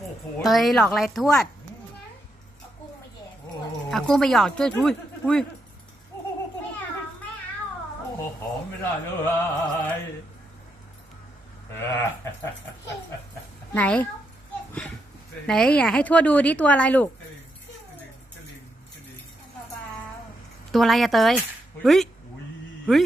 โอ้โหเตยหลอกอะไรทวดเอากุ้งมาแย่โอ้เอากุ้งไปหยอกช่วยอุ้ยอุ้ยไม่เอาไม่เอาโอ้โหหอมไม่ได้เลยเออไหน ไหนอย่าให้ทวดดูดิตัวอะไรลูกเบาตัวอะไรอะเตยเฮ้ยอุ้ยเฮ้ย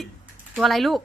ตัวอะไรลูก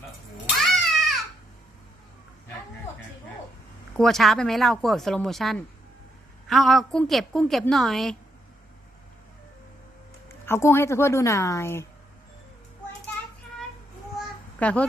แล้วโอ้ๆต้องหมดสิลู กลัวช้าไปไหมเรากลัวสโลโมชั่นเอาเอากุ้งเก็บ กุ้งเก็บหน่อย เอากุ้งให้ทวดดูหน่อยกลัวทอดกลัวกระทวด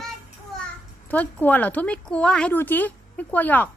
ทวดกลัวเหรอทวดไม่กลัวให้ดูจิไม่กลัวหยอก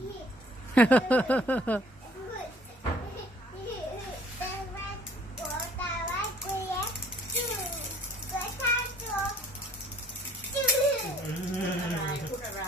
ยี่แต่ว่ากลัวแต่ว่ากลัวจืดกลัวชาจัวจืด อะไรพูดอะไร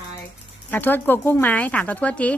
ตาทวดกลัวกุ้งไหมถามตาทวดจิ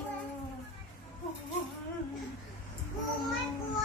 กูไม่กลัว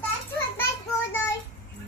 แต่ชวนไม่กลัวเลย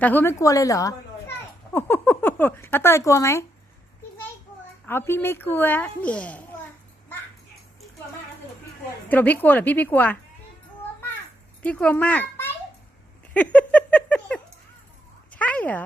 ตาทวดไม่กลัวเลยเหรอใช่แล้วเตยกลัวไหมพี่ไม่กลัวเอาพี่ไม่กลัวเนี่ยกลัวมากพี่กลัวมากสรุปพี่กลัวหรือสรุปพี่กลัวหรือพี่ไม่กลัว พี่กลัวมากพี่กลัวมากไปใช่เหรอ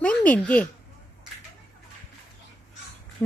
ไม่เหม็นจิ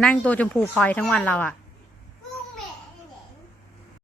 นั่งตัวชมพูพลอยทั้งวันเราอะ